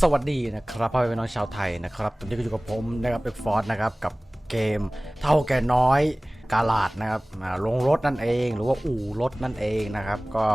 สวัสดีนะครับพ่อแม่น้องชาวไทยนะครับตอนนี้ก็อยู่กับผมนะครับเอ็กฟอร์นะครับกับเกมเท่าแก่น้อยกาลาดนะครับอ่าลงรถนั่นเองหรือว่าอู่รถนั่นเองนะครับ ก็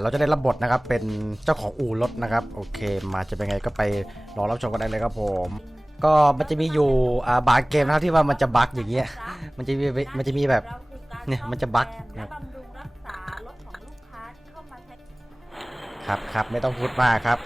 เราจะได้รับบทนะครับเป็นเจ้าของอู่รถนะครับโอเค มาจะเป็นไงก็ไปรอรับชมกันได้เลยครับผม ก็มันจะมีอยู่อ่าบางเกมนะครับที่ว่ามันจะบั๊กอย่างเงี้ยมันจะมีมันจะมีแบบเนี่ยมันจะบั๊กและบำรุงรักษารถของลูกค้าที่เข้ามาใช้ครับครับไม่ต้องพูดมากครับ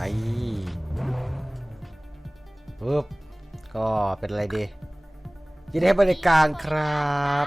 ไปปึ๊บก็เป็นอะไรดียินดีให้บริการครับ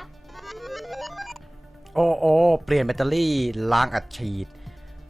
โอ้โอเปลี่ยนแบตเตอรี่ล้างอัดฉีด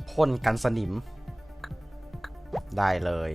พ่นกันสนิม ได้เลย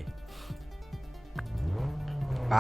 ไป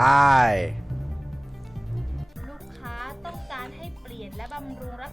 ลูกค้าต้องการให้เปลี่ยนและบำรุงรัก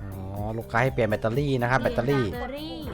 อ๋อ ลูกค้าให้เปลี่ยนแบตเตอรี่นะครับ แบตเตอรี่แบตเตอรี่เฮลเพื่อดู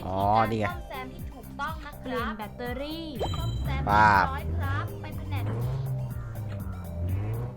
วิธีอ๋อการนี่ไงซ่อมแซมที่ถูกต้องนะคเปลี่ยรันบแบตเตอรี่ ซ่อมแซมป้าเรียบบร้อยครับไปแผนก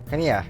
แค่นี้เหรอ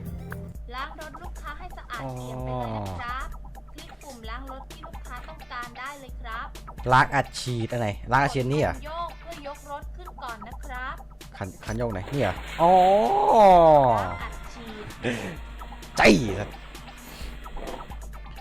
ล้างรถลูกค้าให้สะอาดอ๋อเอี่ยมไปเลยนะครับคลิกปุ่มล้างรถที่ลูกค้าต้องการได้เลยครับล้างอัดฉีดอะไรล้างอัดฉีดนี่เหรอกดปุ่มโยกเพื่อยกรถขึ้นก่อนนะครับคันคันโยกไหนนี่เหรอ อ๋อ ล้างอัดฉีด ใจสัส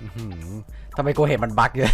อื้อหือทำไมกูเห็นมันบั๊กเยอะ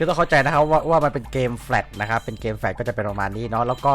คือต้องเข้าใจนะครับว่าว่ามันเป็นเกมแฟลตนะครับเป็นเกมแฟลตก็จะเป็นประมาณนี้เนาะแล้วก็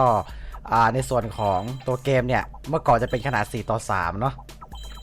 อ่าในส่วนของตัวเกมเนี่ยเมื่อก่อนจะเป็นขนาด 4 ต่อ 3 เนาะ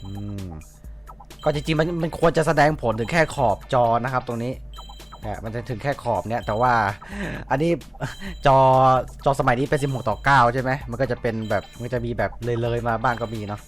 อืมก็จริงๆมันมันควรจะแสดงผลถึงแค่ขอบจอนะครับตรงนี้เนี่ยมันจะถึงแค่ขอบเนี่ยแต่ว่าอันนี้จอจอสมัยนี้เป็น 16 ต่อ 9 ใช่ไหมมันก็จะเป็นแบบมันจะมีแบบเลยๆมาบ้างก็มีเนาะ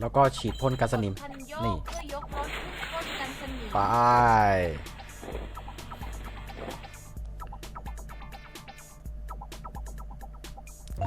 แล้วก็ฉีดพ่นกันสนิมกดคันโยนี่กเพื่อยกรถขึ้นพ่นกันสนิมไป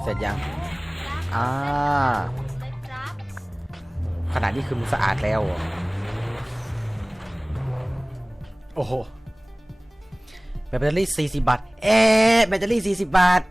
เสร็จยัง อ่าเลยครับขนาดนี้คือมันสะอาดแล้วเหรอโอ้โห แบตเตอรี่ 40 บาท เอ๊ะแบตเตอรี่ 40 บาท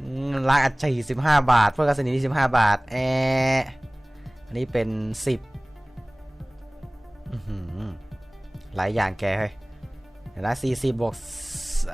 อืมล้างอัดฉีด15 บาท พวกกระสนิม15 บาท เอ๊ะอันนี้เป็น 10อื้อหือหลายอย่างแกเฮ้ยเดี๋ยวนะ40บวก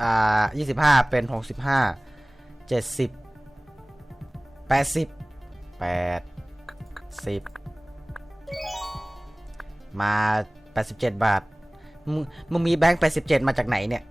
อ่า25 เป็น 65 70 80 80 มา 87 บาท มึงมึงมีแบงค์87 มาจากไหนเนี่ย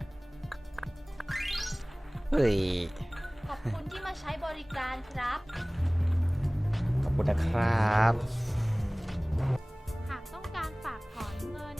เฮ้ย ขอบคุณที่มาใช้บริการครับ ขอบคุณนะครับ หากต้องการฝากถอนเงิน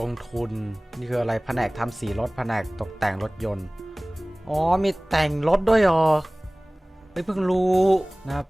ลงทุน นี่คืออะไร แผนกทำสีรถ แผนกตกแต่งรถยนต์ อ๋อ มีแต่งรถด้วยเหรอไม่เพิ่งรู้นะครับ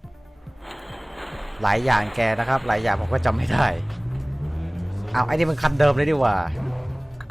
หลายอย่างแกนะครับ หลายอย่างผมก็จำไม่ได้ เอาไอ้นี่มันคันเดิมเลยดีกว่า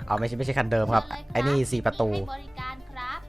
เอาไม่ใช่ไม่ใช่คันเดิมครับ ไอ้นี่สี่ประตู มีให้บริการครับ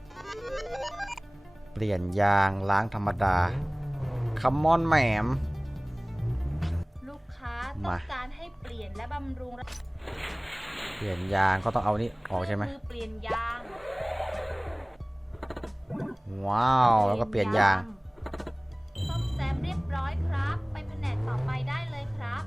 เปลี่ยนยางล้างธรรมดาคัมมอนแหมม ลูกค้ามาต้องการให้เปลี่ยนและบำรุงรักเปลี่ยนยางก็ต้องเอานี่ออกใช่ไหม คือเปลี่ยนยาง ว้าว แล้วก็เปลี่ยนยางซ่อมแซมเรียบร้อยครับ ไปแผนกต่อไปได้เลยครับ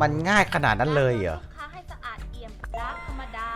มันง่ายขนาดนั้นเลยเหรอลูกค้าให้สะอาดเอี่ยมล้างธรรมดา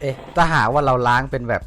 เอ๊ะ ถ้าหากว่าเราล้างเป็นแบบ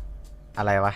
อะไรวะ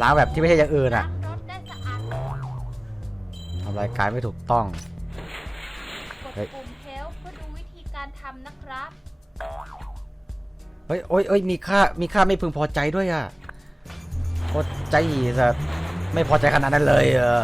ล้างแบบที่ไม่ใช่อย่างอื่นอะล้างรถได้สะอาดทำรายการไม่ถูกต้อง กดเฮ้ย ปุ่มเฮลเพื่อดูวิธีการทำนะครับ เฮ้ยโอ้ยเอ้ยมีค่า มีค่าไม่พึงพอใจด้วยอะโคตรใจจะไม่พอใจขนาดนั้นเลยเออ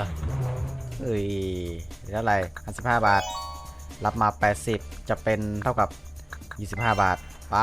เอ้ยเท่าไหร่พันสิบห้าบาท รับมา 80 จะเป็นเท่ากับ 25 บาท ไป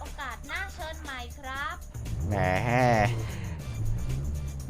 โอกาสหน้าเชิญใหม่ครับ แหม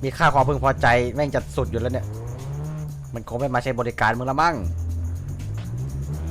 มีค่าความพึงพอใจ แม่งจะสุดอยู่แล้วเนี่ย มันคงไม่มาใช้บริการมึงละมั่ง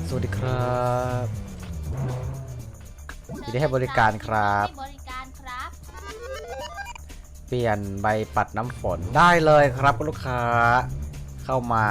สวัสดีครับยินดีให้บริการครับให้บริการครับเปลี่ยนใบปัดน้ำฝนได้เลยครับคุณลูกค้า เข้ามา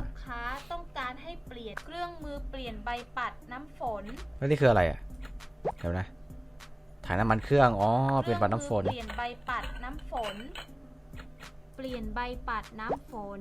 ลูกค้าต้องการให้เปลี่ยนเครื่องมือเปลี่ยนใบปัดน้ำฝนแล้วนี่คืออะไรอะเดี๋ยวนะถ่ายน้ำมันเครื่องอ๋อเปลี่ยนปัดน้ำฝนเปลี่ยนใบปัดน้ำฝน เปลี่ยนใบปัดน้ำฝน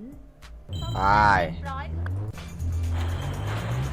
ซ่อมไปแซมเรียบร้อย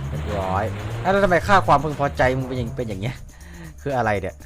เรียบร้อยอะแล้วทำไมค่าความพึงพอใจมึงเป็นอย่างเป็นอย่างเงี้ย คืออะไรเนี่ย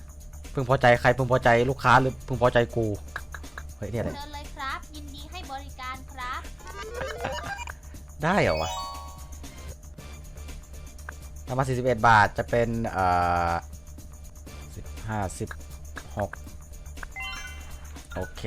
พึงพอใจใครพึงพอใจลูกค้าหรือพึงพอใจกู เฮ้ยเนี่ยอะไร เชิญเลยครับ ยินดีให้บริการครับ ได้เหรอวะประมาณ41 บาทจะเป็น เอ่อ15 16 โอเค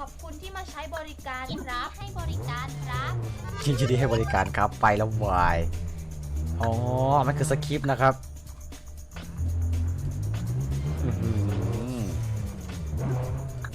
ขอบคุณที่มาใช้บริการครับ ให้บริการครับ ยินดีให้บริการครับไปแล้ววาย อ๋อ มันคือสคริปต์นะครับ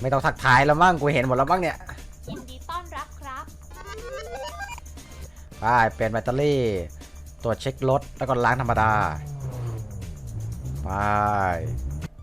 ไม่ต้องทักทายแล้วมั้งกูเห็นหมดแล้วมั้งเนี่ยยินดีต้อนรับครับไปเปลี่ยนแบตเตอรี่ ตรวจเช็ครถแล้วก็ล้างธรรมดาไป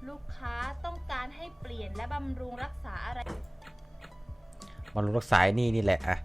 ลูกค้าต้องการให้เปลี่ยนและบำรุงรักษาอะไรมารู้รักสายนี่นี่แหละอะ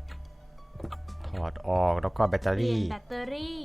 ถอดออกแล้วก็แบตเตอเปลี่ยรี่ นแบตเตอรี่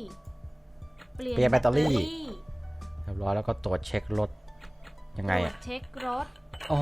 เปลี่ยนแบตเตอรี่ เรียบร้อยแล้วก็ตรวจเช็ครถ ยังไงตรวอะจเช็ครถอ๋อ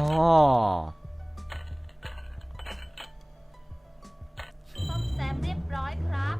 ซ่อมแซมเรียบร้อยครับ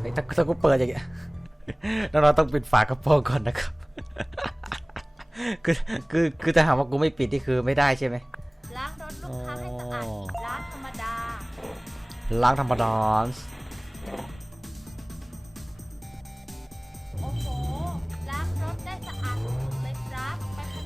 เฮ้ยถ้าถ้ากูเปิดอย่างเงี้ยแล้วเราต้องปิดฝากระโปรงก่อนนะครับ คือคือคือจะหาว่ากูไม่ปิดนี่คือไม่ได้ใช่ไหมล้างรถลูกค้าให้สะอาดอีกล้างธรรมดาล้างธรรมดา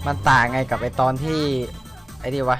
มันต่างไงกับไอตอนที่ไอนี่วะ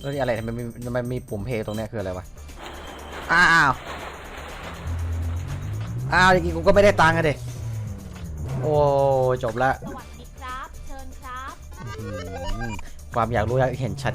เรื่องนี้อะไรทำไมมีทำไมมีปุ่มเพลย์ตรงเนี้ยคืออะไรวะ อ้าว อ้าวอย่างงี้กูก็ไม่ได้ตังค์อะเด็โอ้จบละสวัสดีครับ เชิญครับอืมความอยากรู้อยากเห็นฉัน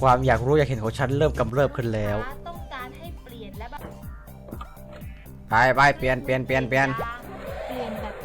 ความอยากรู้อยากเห็นของฉันเริ่มกำเริบขึ้นแล้ว ฟ้าต้องการให้เปลี่ยนและบำไปไปเปลี่ยนเปลี่ยนเปลี่ยนเปลี่ยน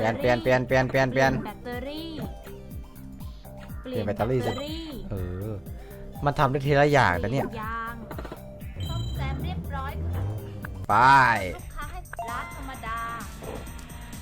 ยางเปลี่ยนแบตเตเปลี่ยนรี่เปลี่ยนเปลี่ยนเปลี่ยนเปลี่ยน เปลี่ยนแบตเตอรี่ เปลี่ยนแบตเตอรี่สิเปลี่ยนแบตเตอรี่เออ มันทำได้ทีละอย่างแต่เนี่ยปลี่ยยางซ่อมแซมเรียบร้อยครับไปลูกค้าให้ล้างธรรมดา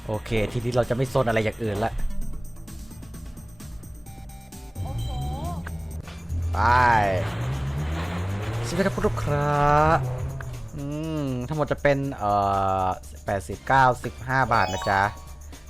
โอเค ทีนี้เราจะไม่โซนอะไรอย่างอื่นละโอ้โหไปสวัสดีครับคุณลูกค้าอืมทั้งหมดจะเป็นเอ่อ80 95บาทนะจ๊ะ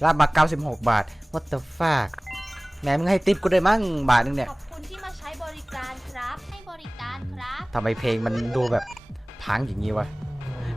ลาบมา96บาท what the fuck แหมมึงให้ติปกูได้มั้งบาทนึงเนี่ยขอบคุณที่มาใช้บริการครับ ให้บริการครับทำไมเพลงมันดูแบบพังอย่างนี้วะ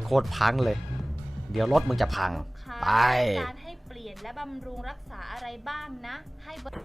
โคตรพังเลย เดี๋ยวรถมึงจะพังลูกค้าไปต้องการให้เปลี่ยนและบำรุงรักษาอะไรบ้างนะ ให้บริ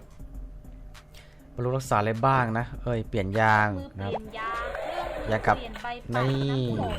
บรรลุรักษาอะไรบ้างนะ เอ้ยเปลี่ยนยางมือเปนะครับลี่ยนยางเครื่องมืยางกับเปลี่ยนใบนี่ปัดน้ำฝน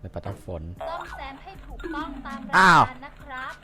ไปปัดน้ำฝนซ่อมแซมให้ถูกต้องตามอ้ารายวการนะครับ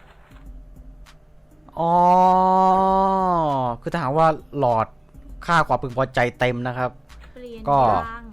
อ๋อ คือถ้าหากว่าหลอดค่าความพึงพอใจเต็มนะครับ เปลี่ยนก็ ยาง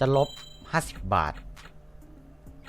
จะลบ 50 บาท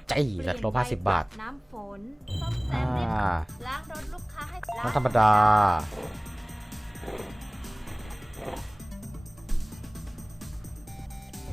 ใจเปลี่จัยดนลบใ50 บาทปัดน้ำฝนซ่อมแซอ่มเรียบาล้างรถลูกค้าให้น้ำธรรมดา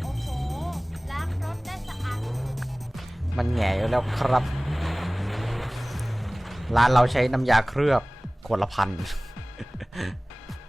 โอ้โหล้างรถได้สะอาดสุดมันแหง่อยู่แล้วครับ ร้านเราใช้น้ำยาเคลือบ ขวดละพัน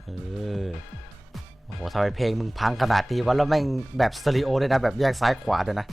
เออโอ้โหทำไมเพลงมึงพังขนาดนี้วะแล้วแม่งแบบสเตอริโอด้วยนะแบบแยกซ้ายขวาด้วยนะ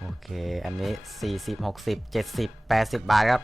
โอเค อันนี้ 40 60 70 80 บาทครับ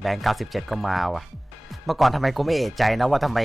แบงค์97 ก็มาว่ะ เมื่อก่อนทำไมกูไม่เอะใจนะว่าทำไม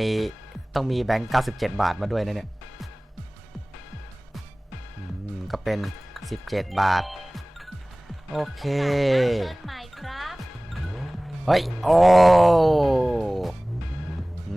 ต้องมีแบงค์97 บาทมาด้วยนะเนี่ยก็เป็น 17 บาท โอเค ฮ้ย โอ้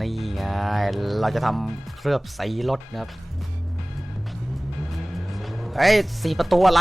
นี่ไง เราจะทำเคลือบสีรถนะครับ เฮ้ยสี่ประตูอะไร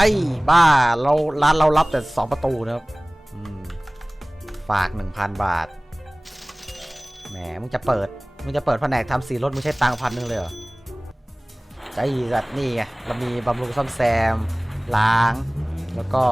บ้า เราร้านเรารับแต่สองประตูนะครับฝากหนึ่งพันบาท แหม มึงจะเปิด มึงจะเปิดแผนกทำสีรถ มึงใช้ตังค์พันหนึ่งเลยเหรอใจสัตว์นี่ไงเรามีบำรุงซ่อมแซม ล้าง แล้วก็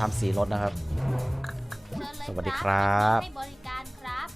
ทำสีรถนะครับ วัสดีครับให้บริการครับ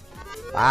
ไป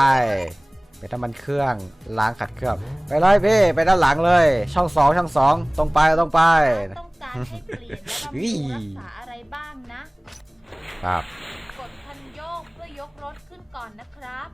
ไปน้ำมันเครื่องล้างขัดเครื่องไปเลยพี่ไปด้านหลังเลย ช่องสองช่องสองตรงไปตรงไปต้องการให้เปลี่ยนและบำอุ๊รุยงรักษาอะไรบ้างนะครับกดคันโยกเพื่อยกรถขึ้นก่อนนะครับ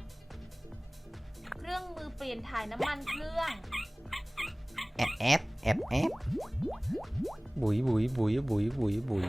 เครื่องมือเปลี่ยนถ่ายน้ำมันเครื่องแอดแอดแอดแอดบุยบุยบุยบุยบุยบุย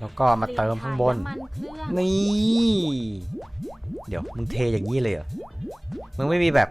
แล้วก็มาเติมข้างบนเปลี่ยนถ่ายน้ำมันเครื่องนี่ เดี๋ยวมึงเทอย่างนี้เลยเหรอ มึงไม่มีแบบ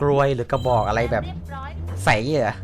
กลวยหรือกระบอกอะไรแบบเรียบร้อยใส่เหรอ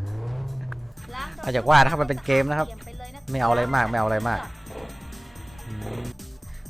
ล้างรถอาจจะว่าถ้ามันเป็นเกมนะครับเปลี่ยนไปเลยนะไม่เอาอะไรมากไม่เอาอะไรมาก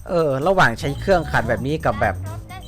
เออ ระหว่างใช้เครื่องขัดแบบนี้กับแบบ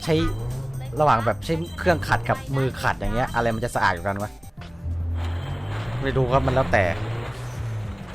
ใช้ระหว่างแบบใช้เครื่องขัดกับมือขัดอย่างเงี้ย อะไรมันจะสะอาดกว่ากันวะไม่ดูครับมันแล้วแต่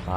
ไป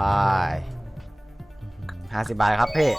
ห้าสิบบาทครับพี่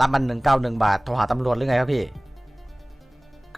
รับมันหนึ่งเก้าหนึ่งบาท โทรหาตำรวจหรือไงครับพี่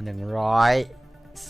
หนึ่งร้อย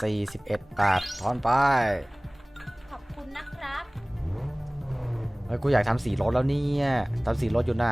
สี่สิบเอ็ดบาททอนไป ขอบคุณนะครับ เฮ้ย กูอยากทำสีรถแล้วเนี่ยทำสีรถอยู่ไหน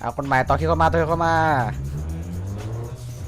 เอาคนใหม่ต่อที่เข้ามาต่อที่เข้ามา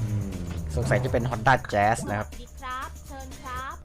อืมสงสัยจะเป็น Honda Jazz นะครับสวัสดีครับ เชิญครับ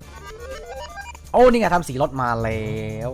โอ้ นี่ไงทำสีรถมาแล้ว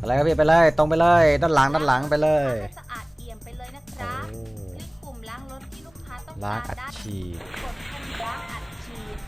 อะไรครับพี่ไปเลยตรงไปเลย ด้านหลังด้านหลังไปเลยให้สะอาดเอี่ยมไปเลยนะครับโอ้คลิกปุ่มล้างรถที่ลูกค้าต้องล้างการอัดด้านฉีดกดปุ่มล้างอัดฉีด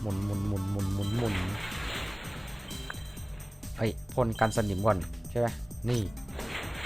หมุนหมุนหมุนหมุนหมุนหมุนเอ้ยพ่นกันสนิมก่อนใช่ไหมนี่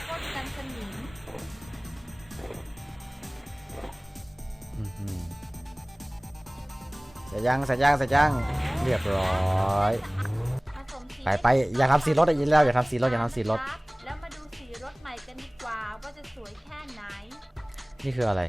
พ่นกันสนิมอื้อหือเสร็จยังเสร็จยังเสร็จยัง เรียบร้อย ผสมสีไปไปอย่าทำสีรถอีกแล้วอย่าทำสีรถอย่าทำสีรถครับแล้วมาดูสีรถใหม่กันดีกว่าว่าจะสวยแค่ไหน นี่คืออะไร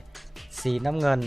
สีน้ำเงิน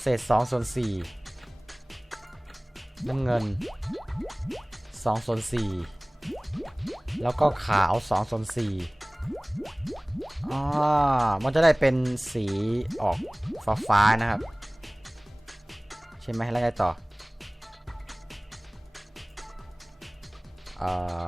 เศษ2ส่วน4น้ำเงิน2ส่วน4แล้วก็ขาว2ส่วน4อ๋อมันจะได้เป็นสีออกฟ้าฟ้าๆนะครับ ใช่ไหมแล้วไงต่อ เอ่อ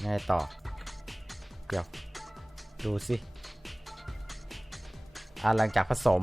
ไต่อ เดี๋ยว ดูสิอ่าหลังจากผสม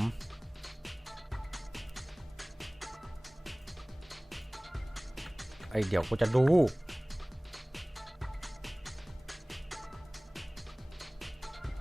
ไอเดี๋ยวกูจะดู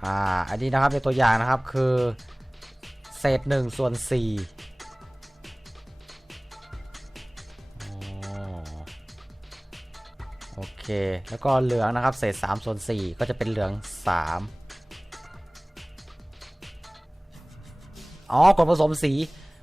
อ่า อันนี้นะครับเป็นตัวอย่างนะครับคือ เศษ1ส่วน4 แล้วก็เหลืองนะครับ เศษสามส่วนสี่ก็จะเป็นเหลืองสามอ๋อกดผสมสี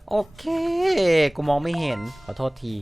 โอเค กูมองไม่เห็น ขอโทษที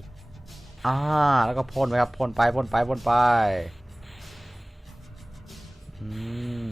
อ่า แล้วก็พ่นไปครับ พ่นไป พ่นไป พ่นไป อืม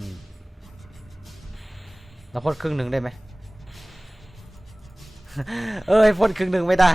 เราพ่นครึ่งหนึ่งได้ไหม เอ้ยพ่นครึ่งหนึ่งไม่ได้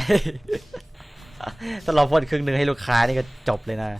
ถ้าเราพ่นครึ่งหนึ่งให้ลูกค้านี่ก็จบเลยนะ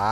ไป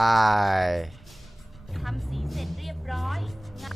ทำสีเสร็จเรียบร้อยงาน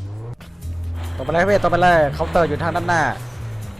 ต่อไปเลยครับพี่ต่อไปเลยเคาน์เตอร์อยู่ทางด้านหน้า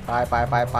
ไปไปไปไป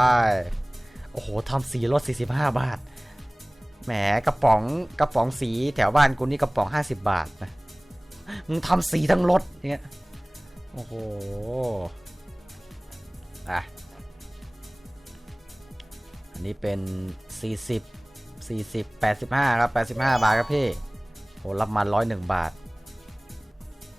โอ้โหทำสีลด45 บาท แหมกระป๋องกระป๋องสีแถวบ้านกูนี่กระป๋อง 50 บาทนะ มึงทำสีทั้งรถเนี่ย โอ้โห อะ อันนี้เป็น 40 40 85 ครับ 85 บาทครับพี่ โหรับมา101บาท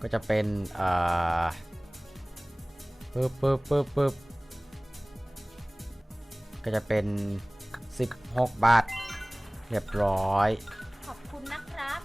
ก็จะเป็นอ่าปึ๊บปึ๊บปึ๊บปึ๊บก็จะเป็น 16 บาท เรียบร้อย ขอบคุณนะครับ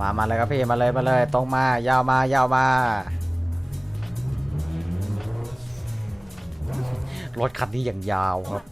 มา มาเลยครับพี่ มาเลยมาเลย ตรงมา ยาวมายาวมา รถคันนี้อย่างยาวสครัวับ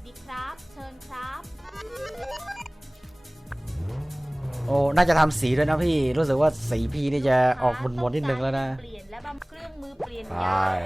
โอ้ น่าจะทำสีด้วยนะพี่ รู้สึกว่าสีพี่นี่จะออกมนๆนิดนึงแล้วนะเปลี่ยนและบำเครื่องมือเปลี่ยนไปยาง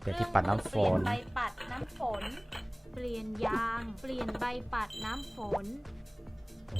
เปลี่ยนที่ปัดน้ำฝนเครื่องมือเปลี่ยใบปัดน้ำฝน เปลี่ยนยาง เปลี่ยนใบปัดน้ำฝน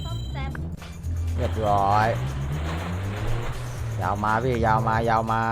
ซ่อมแซมเรียบร้อย ยาวมาพี่ ยาวมายาวมา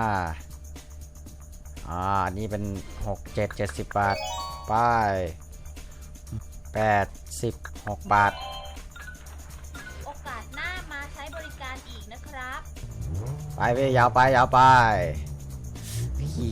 อ่าอันนี้เป็นหกเจ็ดเจ็ดสิบบาท ไปแปดสิบหกบาท ไปพี่ยาวไปยาวไปฮี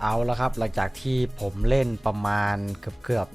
เอาละครับหลังจากที่ผมเล่นประมาณเกือบเกือบ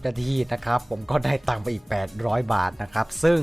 40 นาทีนะครับ ผมก็ได้ตังค์ไปอีก 800 บาทนะครับ ซึ่ง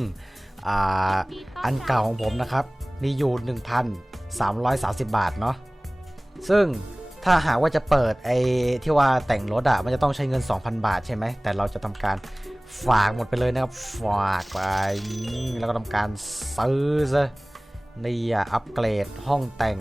ออันเก่าของผมนะครับมีอยู่ 1,330 บาทเนาะซึ่ง ถ้าหากว่าจะเปิดไอ้ที่ว่าแต่งรถอะมันจะต้องใช้เงิน 2,000 บาทใช่ไหม แต่เราจะทำการฝากหมดไปเลยนะครับ ฝากไป แล้วก็ทำการซื้อซะนี่อะอัปเกรดห้องแต่ง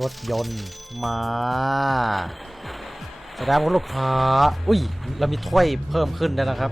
รถยนต์มาแสดงว่าลูกค้า อุ้ย เรามีถ้วยเพิ่มขึ้นแล้วนะครับ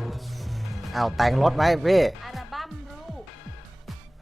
อ้าวแต่งรถไหมพี่อัลบั้มรูป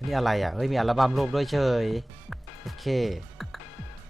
นี่อะไรอะ เฮ้ย มีอัลบั้มรูปด้วยเฉยโอเค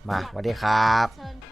มาสวัสดีครับเชิญครับ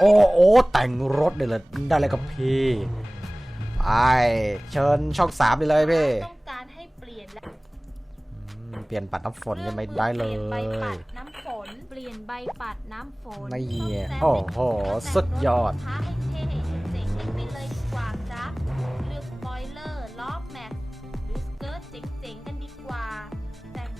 โอ้โอ้แต่งรถเลยเหรอได้เลยกับพี่ไปเชิญช่องสามไปเลยพี่ต้องการให้เปลี่ยนและอืมเปลี่ยนปัดน้ำฝนยังไม่ได้เลปนใบปัย ดน้ำฝน เปลี่ยนใบปัดน้ำฝนไม่เหี้ยโอ้โหสุดยอด ท้าให้เท่เจ๋งๆไปเลยดีกว่าจ้ะเลือกสปอยเลอร์ล้อแม็กซ์หรือสเกิร์ตเจ๋ง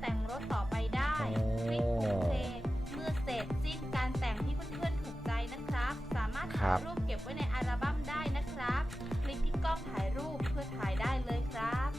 แต่งรถต่อไปได้คลิกปุ่ม Play เมื่อเสร็จสิ้นการแต่งที่เพื่อนๆถูกใจนะครับ สามารถครัถ่ายบ รูปเก็บไว้ในอัลบั้มได้นะครับ คลิกที่กล้องถ่ายรูปเพื่อถ่ายได้เลยครับ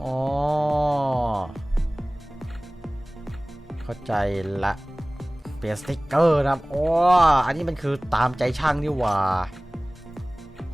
อ๋อ เข้าใจละ เปลี่ยนสติกเกอร์นะครับอ๋ออันนี้มันคือตามใจช่างนี่หว่า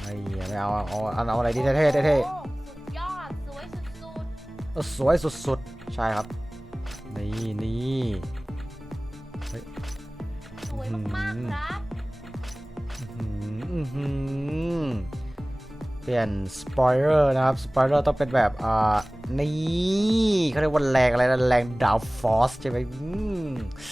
ไอ้เหี้ยไม่เอาเอาเอาเอาอะไรดีเท่ๆเท่ๆเท่โอ้สุดยอด สวยสุดๆเออสวยสุดๆ ใช่ครับ นี่นี่สวยมากๆครับ อื้อหือเปลี่ยนสปอยเลอร์นะครับสปอยเลอร์ต้องเป็นแบบอ่านี่เขาเรียกว่าแรงอะไรนะแรงดาวฟอสใช่ไหมอืม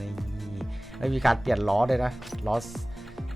นี่ไม่มีการเปลี่ยนล้อด้วยนะล้อส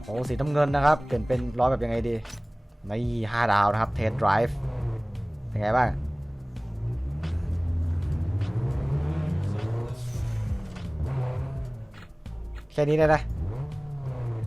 โอ้สีน้ำเงินนะครับ เปลี่ยนเป็นล้อแบบยังไงดีนี่ห้าดาวนะครับเทสไดรฟ์เป็นไงบ้าง แค่นี้ได้นะ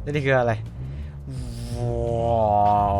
แล้วนี่คืออะไร ว้าว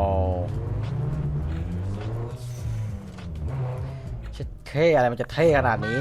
เท่อะไรมันจะเท่ขนาดนี้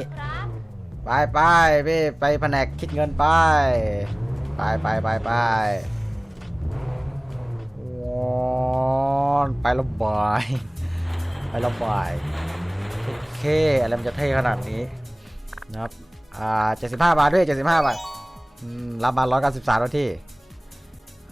ไปไปไปไปแผนกคิดเงินไป ไปไปไปไปว้าวไปและบายไปและบายโอเคอะไรมันจะเท่ขนาดนี้นะครับอ่าเจ็ดสิบห้าบาทด้วยเจ็ดสิบห้าบาท รับมาร้อยเก้าสิบสามนาที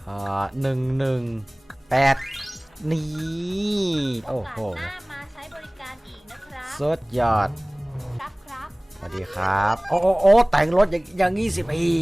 อ่าหนึ่งหนึ่งแปดนี่ โอ้โหโอกาสหน้ามาใช้บริการอีกนะครับ สุดยอด ครับครับสวัสดีครับ โอ้โอ้โอ้แต่งรถอย่างอย่างงี้สิพี่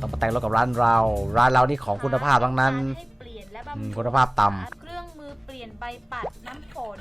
ต้องมาแต่งรถกับร้านเรา ร้านเรานี่ของคุณภาพทั้งนั้นให้เปลี่ยนและบำอืรุมงคุณภาพต่เครื่องมือเปลี่ยนใบปัดน้ำฝน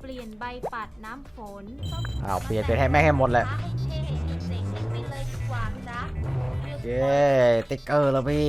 เปลี่ยนใบปัดน้ำฝนอ้าวเปลี่ยนไปให้แม่งให้หมดแหละ เกเย้ติ๊กเกอร์แล้วพี่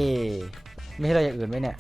ไม่ให้อะไรอย่างอื่นไหมเนี่ย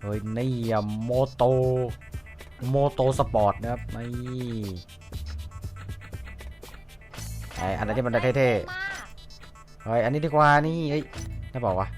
เฮ้ยนี่โมโตโมโตสปอร์ตนะครับนี่ไออันนั้นที่มันเท่ๆเฮ้ยอันนี้ดีกว่านี่เฮ้ยได้บอกว่า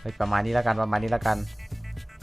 เฮ้ยประมาณนี้แล้วกันประมาณนี้แล้วกัน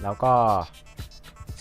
แล้วก็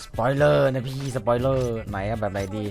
สปอยเลอร์นะพี่สปอยเลอร์ไหนแบบไหนดี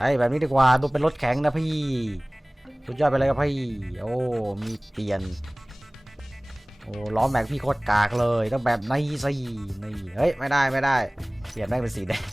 ไอ้แบบนี้ดีกว่าดูเป็นรถแข็งนะพี่สุดยอดไปเลยครับพี่ โอ้ มีเปลี่ยน โอ้ล้อแม็กพี่โคตรกากเลยต้องแบบนี้สินี่เฮ้ยไม่ได้ไม่ได้ เปลี่ยนแม่งเป็นสีแดง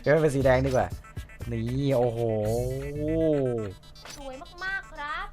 เปลี่ยนแม่งเป็นสีแดงดีกว่านี่โอ้โหสวยมากๆครับ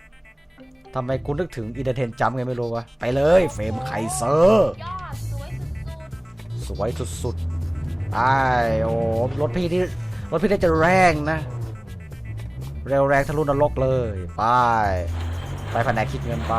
ทำไมคุณนึกถึงอินเตอร์เทนจัมไงไม่รู้วะไปเลยเฟรมไคเซอร์ยอดสวยสุดสวยสุดๆไปโอ้รถพี่ที่รถพี่ได้จะแรงนะ เร็วแรงทะลุนรกเลยไปไปแผนกคิดเงินไป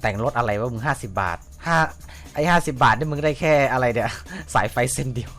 แต่งรถอะไรวะมึงห้าสิบาทห้าไอ้ห้าสิบาทนี่มึงได้แค่อะไรเนี่ยสายไฟเส้นเดียว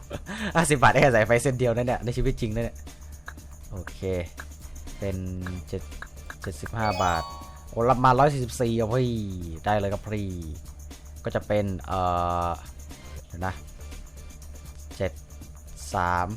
ห้าสิบาทได้แค่สายไฟเส้นเดียวนั่นเนี่ยในชีวิตจริงนั่นเนี่ยโอเค เป็นเจ็ดเจ็ดสิบห้าบาทโอ้รับมาร้อยสี่สิบสี่อะพี่ได้เลยครับพี่ก็จะเป็นเอ่อเดี๋ยวนะเจ็ดสาม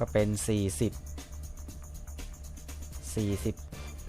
ก็เป็นสี่สิบสี่สิบ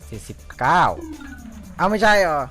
สี่สิบเก้าเอาไม่ใช่เหรอ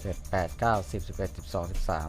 เจ็ดแปดเก้าสิบสิบเอ็ดสิบสองสิบสาม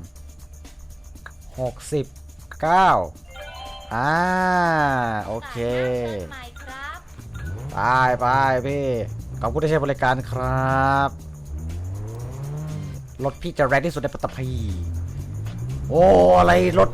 หกสิบเก้าอ่า โอเคโอกาสหน้าเชิญใหม่ครับไปไปพี่ ขอบคุณที่ใช้บริการครับ รถพี่จะแรงที่สุดในปัตตภี โอ้อะไรรถ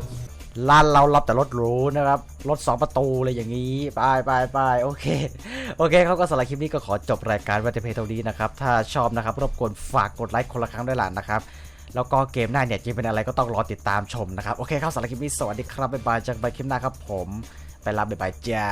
ร้านเรารับแต่รถหรูนะครับ รถ 2 ประตูเลยอย่างนี้ไปไปไปโอเค โอเคเขาก็สำหรับคลิปนี้ก็ขอจบรายการวัตเทเพเท่านี้นะครับ ถ้าชอบนะครับ รบกวนฝากกดไลค์คนละครั้งด้วยล่ะนะครับ แล้วก็เกมหน้าเนี่ยจะเป็นอะไรก็ต้องรอติดตามชมนะครับ โอเคครับสำหรับคลิปนี้สวัสดีครับบ๊ายบายจากไปคลิปหน้าครับผม ไปลาบ๊ายบายจ้า